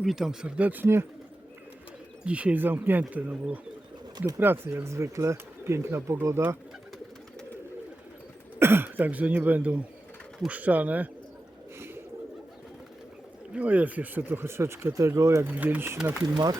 Witam serdecznie. Dzisiaj zamknięte, no bo do pracy jak zwykle. Piękna pogoda. Także nie będą puszczane. No jest jeszcze troszeczkę tego, jak widzieliście na filmach.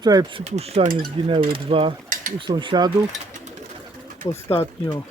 Wczoraj przy puszczaniu zginęły dwa u sąsiadów. Ostatnio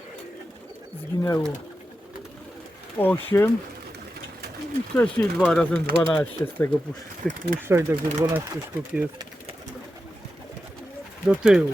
zginęło 8 i wcześniej dwa razem 12 z tego z tych puszczań, także 12 sztuk jest do tyłu.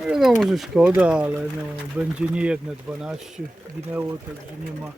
No wiadomo, że szkoda, ale no, będzie nie jedne 12 ginęło, także nie ma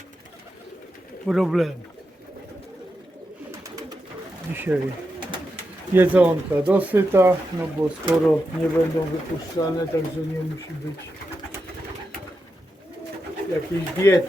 problemu. Dzisiaj jedzonka dosyta, no bo skoro nie będą wypuszczane, także nie musi być jakiejś diety.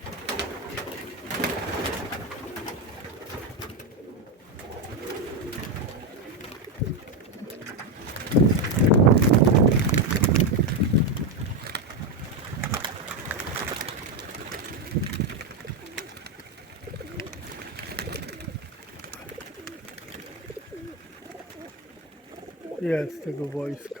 Jest tego wojska.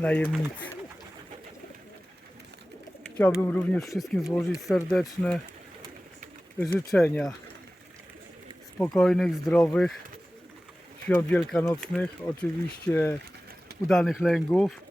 Najemnicy. Chciałbym również wszystkim złożyć serdeczne życzenia spokojnych, zdrowych świąt wielkanocnych, oczywiście udanych lęgów,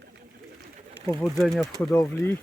powodzenia w hodowli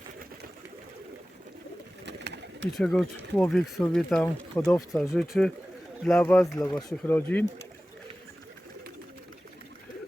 i czego człowiek sobie tam, hodowca życzy dla Was, dla Waszych rodzin.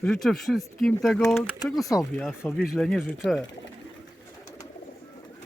Życzę wszystkim tego, czego sobie, a sobie źle nie życzę.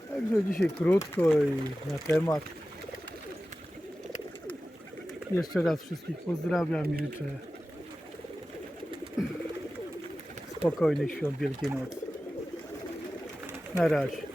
Także dzisiaj krótko i na temat. Jeszcze raz wszystkich pozdrawiam i życzę spokojnych świąt Wielkiej Nocy. Na razie.